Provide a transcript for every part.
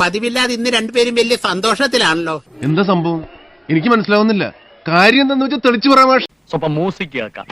പതിവില്ലാതെ ഇന്ന് രണ്ടുപേരും വലിയ സന്തോഷത്തിലാണല്ലോ. എന്താ സംഭവം? എനിക്ക് മനസ്സിലാവുന്നില്ല. കാര്യം എന്താന്ന് വെച്ചാൽ തെളിച്ചു പറയാൻ സ്വപ്പം മ്യൂസിക് കേൾക്കാം.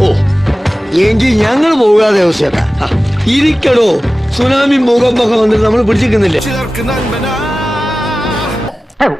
ഓ എങ്കിൽ ഞങ്ങൾ പോകാതെ അവസ്ഥ ഇരിക്കടോ സുനാമി മുഖം മുഖം വന്നിട്ട് നമ്മൾ പിടിച്ചിരിക്കുന്നില്ലേ?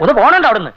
ഒന്ന് പോണണ്ട അവിടുന്ന്?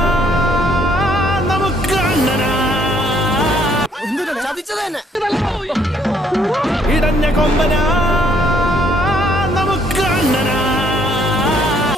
അമ്മ.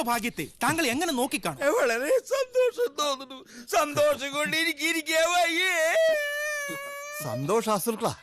ഭാഗ്യത്തെ താങ്കൾ എങ്ങനെ നോക്കിക്കാണും? വളരെ സന്തോഷം തോന്നുന്നു. സന്തോഷം കൊണ്ട് എനിക്ക് ഇരിക്കാൻ വയ്യേ സന്തോഷാസുക്കളാ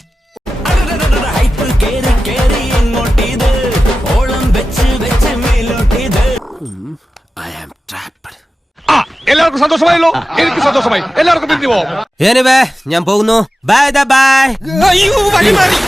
എല്ലാവർക്കും സന്തോഷമായല്ലോ. എനിക്ക് സന്തോഷമായി. എല്ലാവർക്കും പിരിഞ്ഞു പോവാം ഞാൻ പോകുന്നു. ബൈ ബൈ അയ്യോ വഴി മാറി.